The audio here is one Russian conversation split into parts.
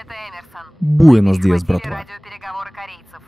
это Эмерсон. Буэнос диас, братва. радиопереговоры корейцев.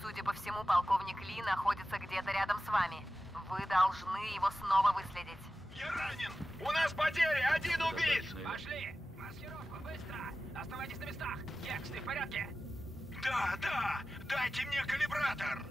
Судя по всему, полковник Ли находится где-то рядом с вами. Вы должны его снова выследить. Я ранен! У нас потери! Один убит! Пошли! Маскировку, быстро! Оставайтесь на местах! Кекс, ты в порядке? Да, да! Дайте мне калибратор!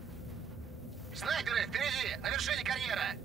Снайперы, впереди, на вершине карьера!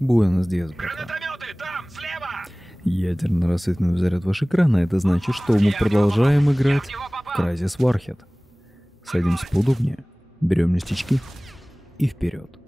Буэнос диас, братва. Гранатометы! Там, слева! Ядерно-рассветный заряд ваш экрана, это значит, что мы продолжаем играть в Crysis Warhead. Садимся поудобнее, берем листички и вперед.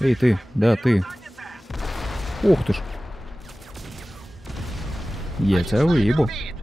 Эй, ты, да, ты. Ух ты ж. Я тебя выебу. Убит!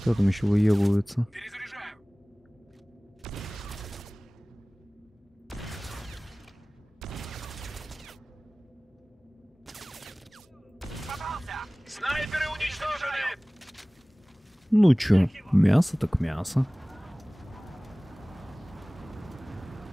Кто там еще выебывается? Ну чё, мясо так мясо.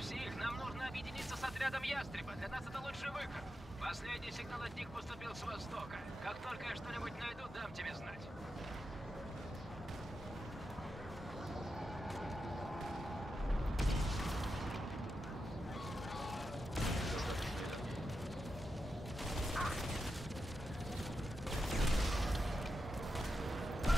Псих, нам нужно объединиться с отрядом Ястреба. Для нас это лучший выход. Последний сигнал от них поступил с востока. Как только я что-нибудь найду, дам тебе знать.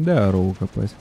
Да, роу копать.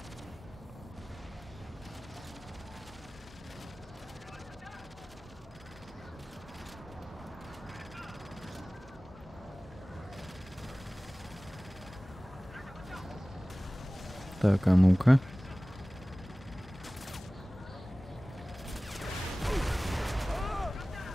Так, а ну-ка.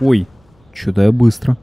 Ой, что-то я быстро.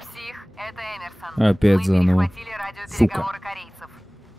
Псих, это Эмерсон. Опять заново. перехватили радиопереговоры корейцев.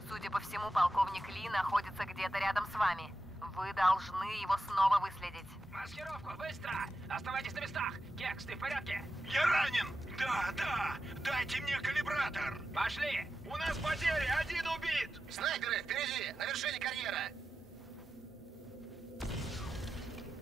Судя по всему, полковник Ли находится где-то рядом с вами. Вы должны его снова выследить. Маскировку, быстро! Оставайтесь на местах! Кекс, ты в порядке? Я ранен! Да, да! Дайте мне калибратор! Пошли! У нас потери! Один убит! Снайперы, впереди, на вершине карьера!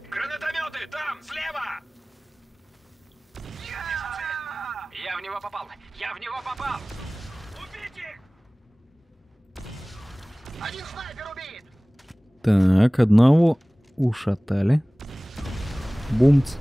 Гранатометы! Там, слева! Я в него попал! Я в него попал! Убить их! Один снайпер убит! Так, одного ушатали. Бумц.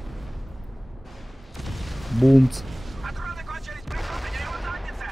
Бумц. Патроны кончились! Прикрыты его заднице!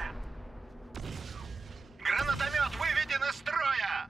Гранатомет выведен из строя!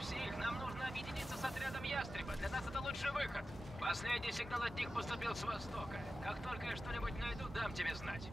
Псих, нам нужно объединиться с отрядом Ястреба. Для нас это лучший выход. Последний сигнал от них поступил с востока. Как только я что-нибудь найду, дам тебе знать.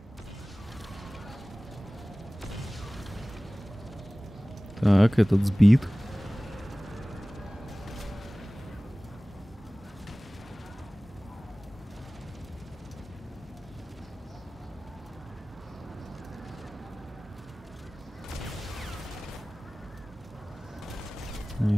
Этот сбит.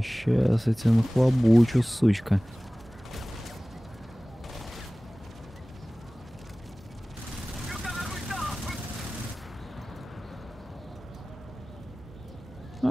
Сейчас я тебя нахлобучу, сучка.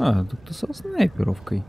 А, так ты со снайперовкой.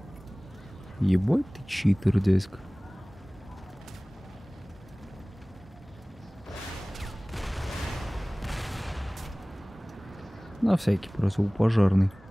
Ебать ты читер, дядька. На всякий противопожарный. Теперь надо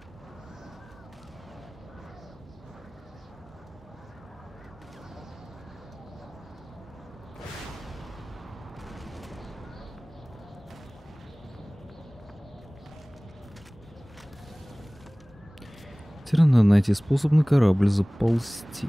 найти способ на корабль заползти.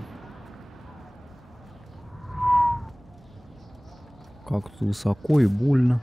Как тут высоко и больно.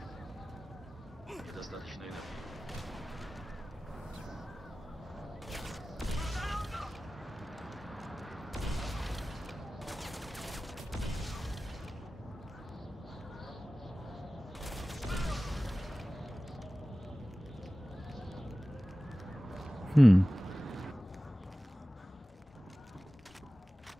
Хм.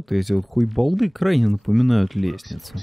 Вот эти вот хуйбалды крайне напоминают лестницу.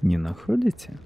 Не находите?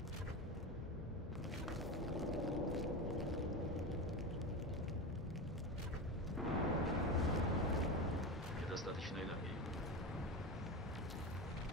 Недостаточно энергии.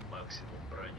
Максимум брони.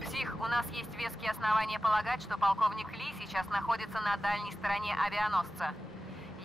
Псих, у нас есть веские основания полагать, что полковник Ли сейчас находится на дальней стороне авианосца.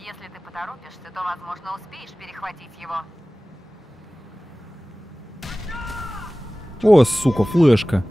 Если ты поторопишься, то, возможно, успеешь перехватить его. О, сука, флешка.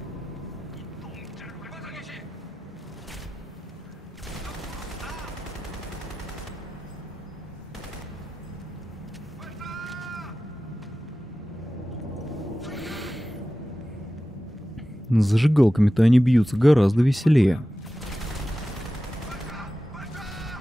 С Зажигалками-то они бьются гораздо веселее.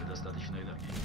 Недостаточно энергии.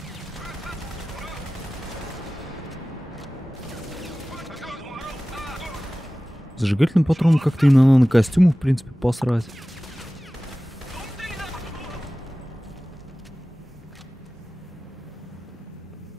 Зажигательным патроном как-то и на нанокостюму, в принципе, посрать.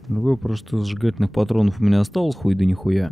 Другой вопрос, что зажигательных патронов у меня осталось хуй да нихуя.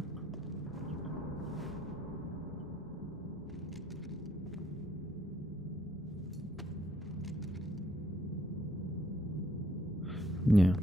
Не.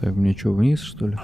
Так, мне что, вниз, что ли?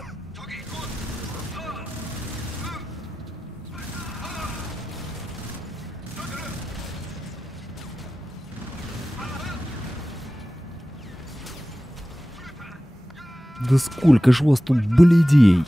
Да сколько ж вас тут бледей?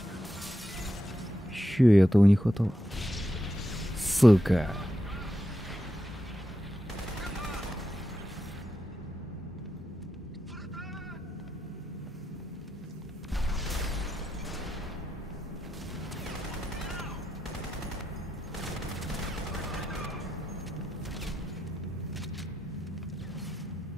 Еще этого не хватало. Сука.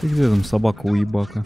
Ты где там собака уебака?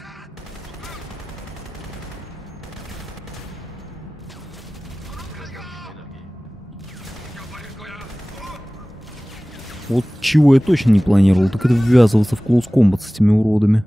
Вот чего я точно не планировал, так это ввязываться в клоус комбат с этими уродами.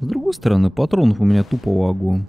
С другой стороны, патронов у меня тупо вагон.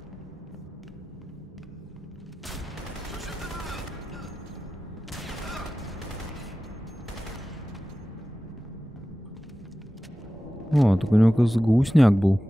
О, так у него, оказывается, гусняк был.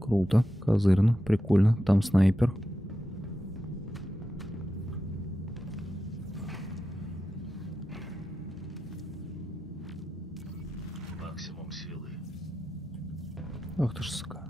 Круто, козырно, прикольно. Там снайпер. Максимум силы. Ах ты ж сука.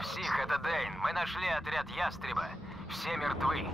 Псих, это Дейн. Мы нашли отряд Ястреба. Все мертвы.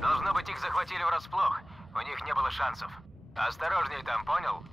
Должно быть, их захватили врасплох. У них не было шансов. Осторожней там, понял?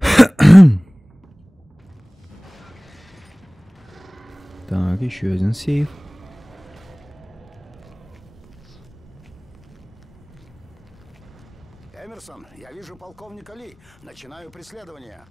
так, еще один сейф. Эмерсон, я вижу полковника Ли. Начинаю преследование.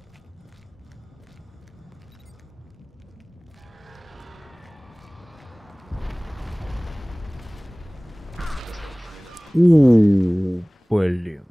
У, блин.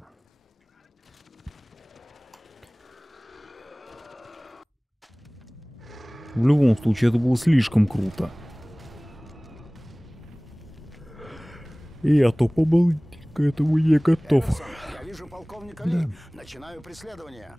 В любом случае, это было слишком круто. Я тупо был к этому не готов. Я вижу полковника Ли. Начинаю преследование.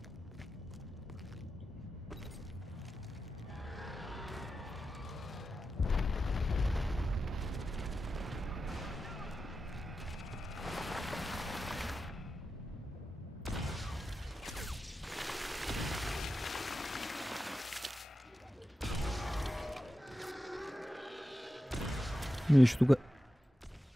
Мне еще только...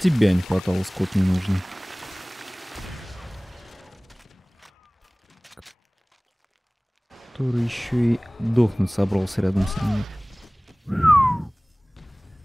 Тебя не хватало, скот не нужно. Который еще и дохнуть собрался рядом со мной.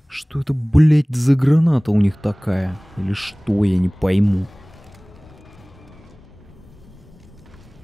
Что это, блядь, за граната у них такая? Или что, я не пойму.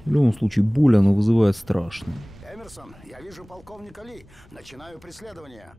В любом случае, боль она вызывает страшную. Эмерсон, я вижу полковника Ли. Начинаю преследование.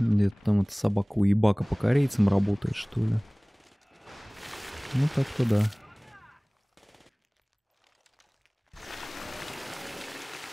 Где-то там эта собака у ебака по корейцам работает, что ли. Ну так-то да.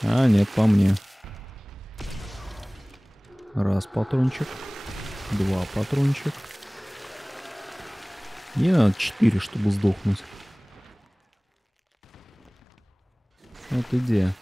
А, нет, по мне. Раз патрончик. Два патрончик. Мне надо четыре, чтобы сдохнуть. Вот идея.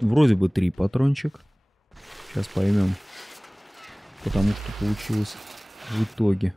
Вроде бы три патрончик. Сейчас поймем. Потому что получилось в итоге.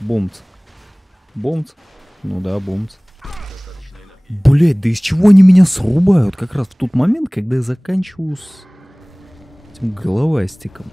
Бомц. Бомц? Ну да, бомц. Блять, да из чего они меня срубают? Как раз в тот момент, когда я заканчиваю с этим головастиком.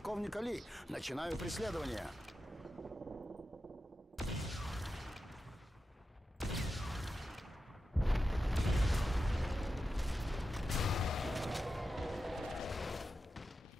Я вижу полковника Ли. Начинаю преследование.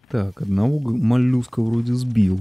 Так, одного моллюска вроде сбил.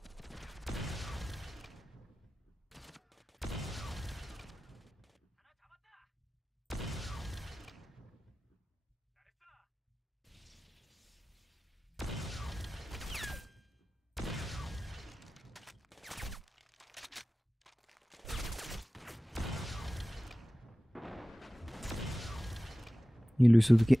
Или все-таки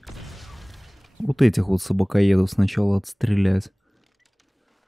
вот этих вот собакоедов сначала отстрелять,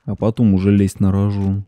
а потом уже лезть на рожон.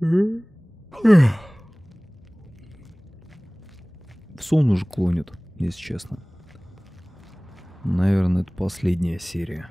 В сон уже клонит, если честно. Наверное, это последняя серия.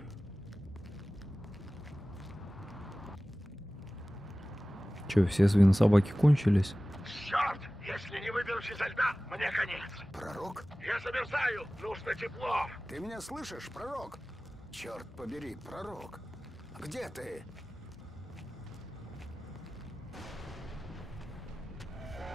Че, все свинособаки кончились? Черт! Если не выберусь изо льда, мне конец. Пророк? Я замерзаю, нужно тепло. Ты меня слышишь, пророк? Черт побери, пророк. Где ты?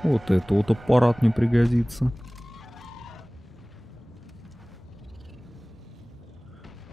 Вот это вот аппарат не пригодится.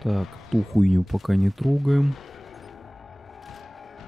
Так, ту хуйню пока не трогаем.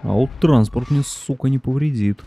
А вот транспорт мне, сука, не повредит.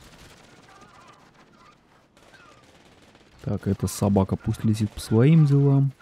Так, эта собака пусть летит по своим делам.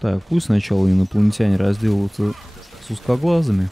Так, пусть сначала инопланетяне разделываются с узкоглазыми.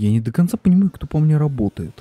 Я не до конца понимаю, кто по мне работает.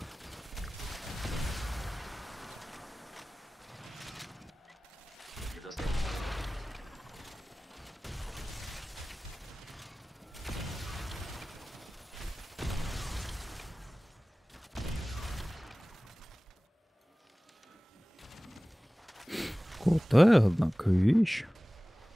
Крутая, однако, вещь.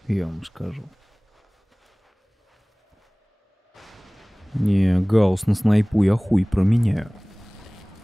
Я вам скажу. Не, Гаус на снайпу я хуй променяю.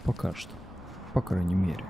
Пока что. По крайней мере.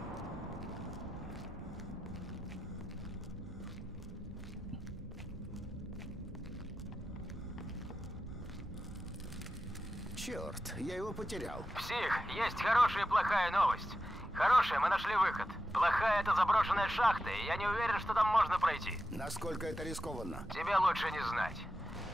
Черт, я его потерял. Псих, есть хорошая и плохая новость. Хорошая, мы нашли выход. Плохая — это заброшенная шахта, и я не уверен, что там можно пройти. Насколько это рискованно? Тебе лучше не знать.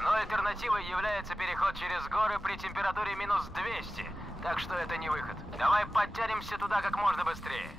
Но альтернативой является переход через горы при температуре минус 200. Так что это не выход. Давай подтянемся туда как можно быстрее.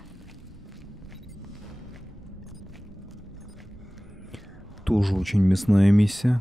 Тоже очень мясная миссия.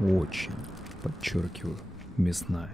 Очень, подчеркиваю, мясная.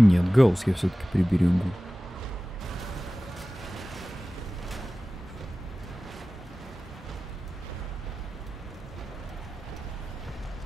Нет, Гаус я все-таки приберегу.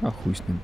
А хуй с ним.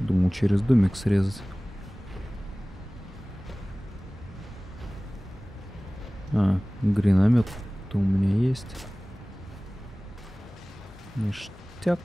Думал через домик срезать. А, греномет то у меня есть. Ништяк.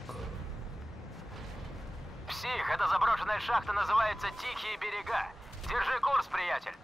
Псих, эта заброшенная шахта называется Тихие берега. Держи курс, приятель.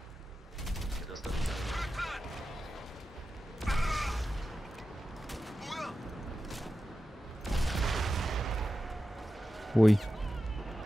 Ой,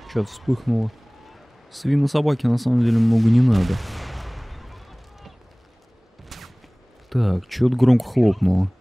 что-то вспыхнуло. Свина собаки на самом деле много не надо. Так, что-то громко хлопнуло.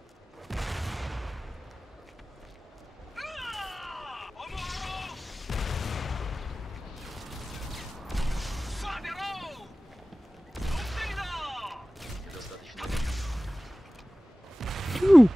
Тю!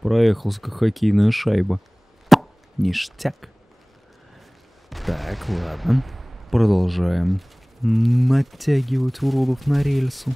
Проехался как хоккейная шайба. Ништяк. Так, ладно. Продолжаем. Натягивать уродов на рельсу.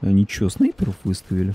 Они чё, снайперов выставили?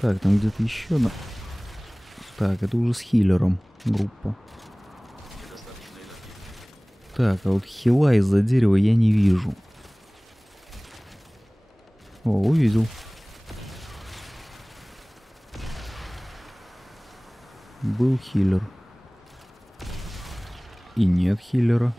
Так, там где-то еще на... Так, это уже с хиллером группа. Так, а вот хила из-за дерева я не вижу. О, увидел. Был хиллер. И нет хиллера.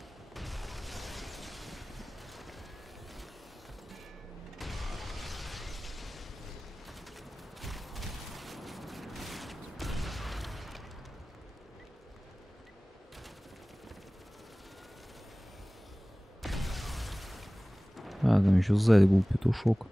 А, там еще сзади был петушок.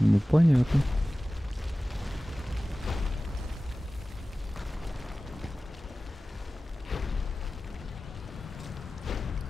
Ну, понятно.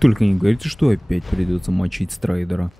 Только не говорите, что опять придется мочить страйдера.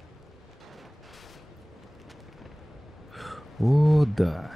О, да.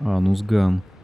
Анусган. Что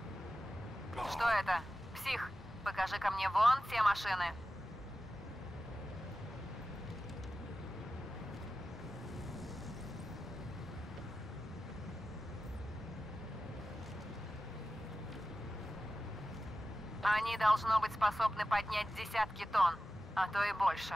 Они должно быть способны поднять десятки тонн, а то и больше.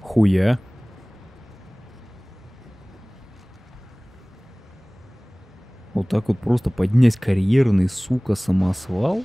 Хуя. Вот так вот просто поднять карьерный, сука, самосвал?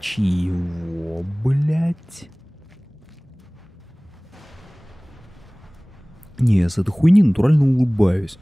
Чего, блядь? Не, с этой хуйни натурально улыбаюсь.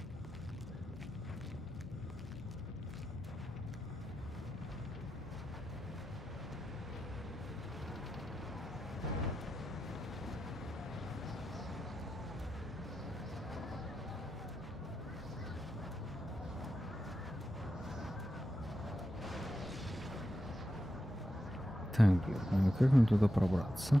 Так, блин, ну и как мне туда пробраться?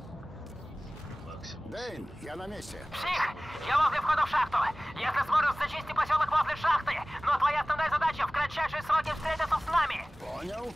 Дэйн, я на месте. Псих, я возле входа в шахту. Если сможешь, зачисти поселок возле шахты. Но твоя основная задача в кратчайшие сроки встретиться с нами. Понял?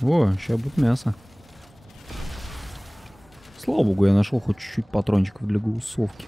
О, сейчас будет мясо. Слава богу, я нашел хоть чуть-чуть патрончиков для гаусовки.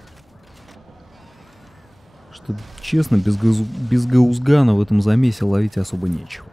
Что, честно, без, газу... без гаусгана в этом замесе ловить особо нечего.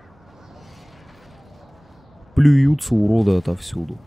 Плюются уроды отовсюду.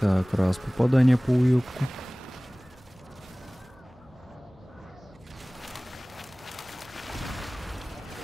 Так, раз попадание по уебку.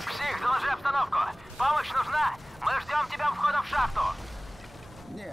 Псих, доложи обстановку. Помощь нужна? Мы ждем тебя у входа в шахту.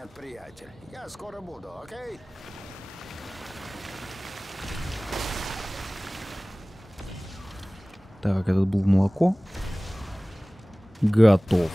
Нет, приятель, я скоро буду, окей? Так, этот был молоко. Готов.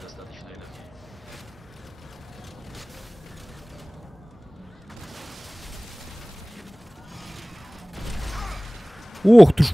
Недостаточно энергии. Ох ты ж.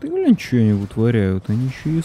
Ты глянь, что они вытворяют. Они еще и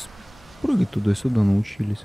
прыгать туда-сюда научились.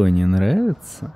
Что, не нравится?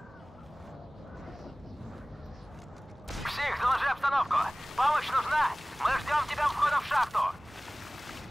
Псих, доложи обстановку. Помощь нужна? Мы ждем тебя у входа в шахту.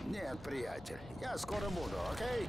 Нет, приятель, я скоро буду, окей?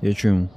Я что ему?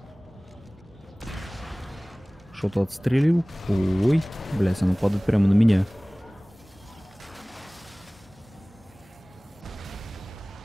Что-то отстрелил? Ой, блять, оно падает прямо на меня.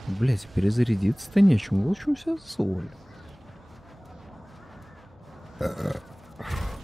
Блять, перезарядиться-то нечем. Вот в чем вся соль.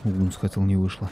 Гунс хотел, не вышло.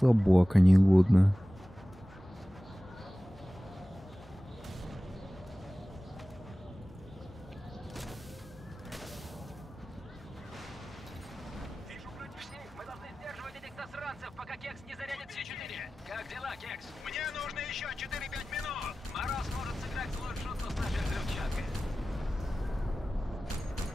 Собака негодная.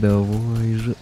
Давай же.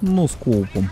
Ну, скопом.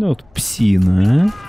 Ну вот псина, а?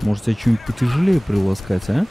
Может, тебе что-нибудь потяжелее приласкать, а?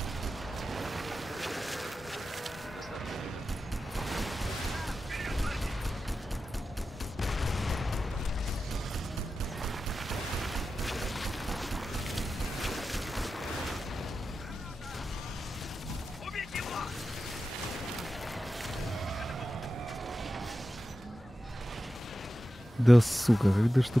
Да сука, когда что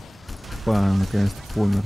па, наконец-то помер.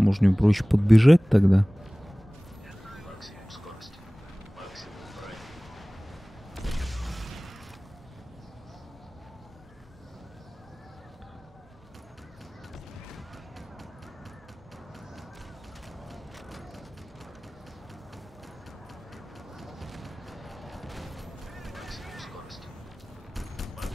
Может, не проще подбежать тогда?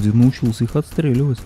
Вроде научился их отстреливать.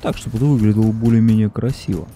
Так, чтобы это выглядело более-менее красиво.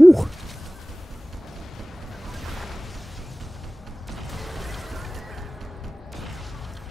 Ух!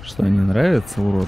Что, не нравится, урод?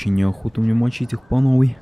Очень неохота мне мочить их по новой.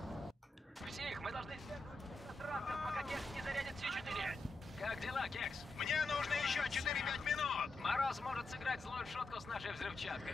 Псих, мы должны сдерживать засранцев, пока Кекс не зарядит все четыре. Как дела, Кекс? Мне нужно еще 4-5 минут! Мороз может сыграть злую шутку с нашей взрывчаткой.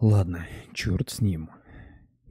Ладно, черт с ним.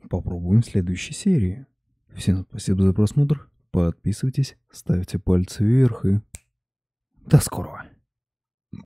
Попробуем в следующей серии. Всем спасибо за просмотр. Подписывайтесь, ставьте пальцы вверх и... До скорого.